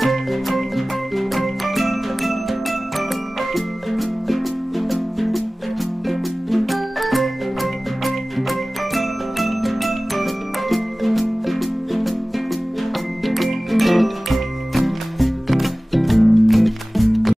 Bye.